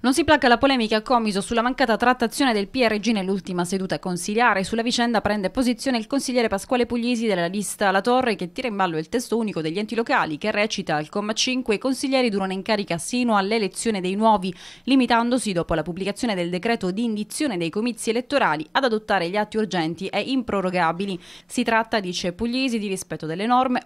Non si placa la polemica a Comiso sulla mancata trattazione del PRG nell'ultima seduta consiliare. Sulla vicenda prende posizione il consigliere Pasquale Puglisi della lista La Torre che tira in ballo il testo unico degli enti locali che recita al comma 5 i consiglieri durano in carica sino all'elezione dei nuovi, limitandosi dopo la pubblicazione del decreto di indizione dei comizi elettorali ad adottare gli atti urgenti e improrogabili. Si tratta, dice Puglisi, di rispetto delle norme,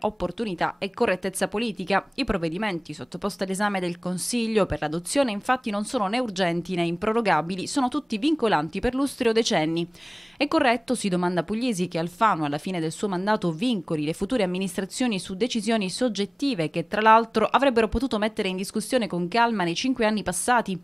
opportunità e correttezza politica. I provvedimenti sottoposti all'esame del Consiglio per l'adozione infatti non sono sono né urgenti né improrogabili, sono tutti vincolanti per lustri o decenni. È corretto, si domanda Pugliesi, che Alfano alla fine del suo mandato vincoli le future amministrazioni su decisioni soggettive che tra l'altro avrebbero potuto mettere in discussione con calma nei cinque anni passati.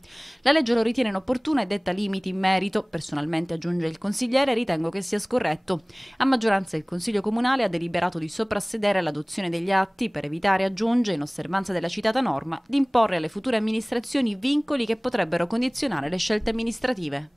La legge lo ritiene inopportuna e detta limiti in merito. Personalmente, aggiunge il consigliere, ritengo che sia scorretto. A maggioranza il Consiglio Comunale ha deliberato di soprassedere all'adozione degli atti per evitare, aggiunge, in osservanza della citata norma, di imporre alle future amministrazioni vincoli che potrebbero condizionare le scelte amministrative.